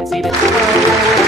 Let's eat it.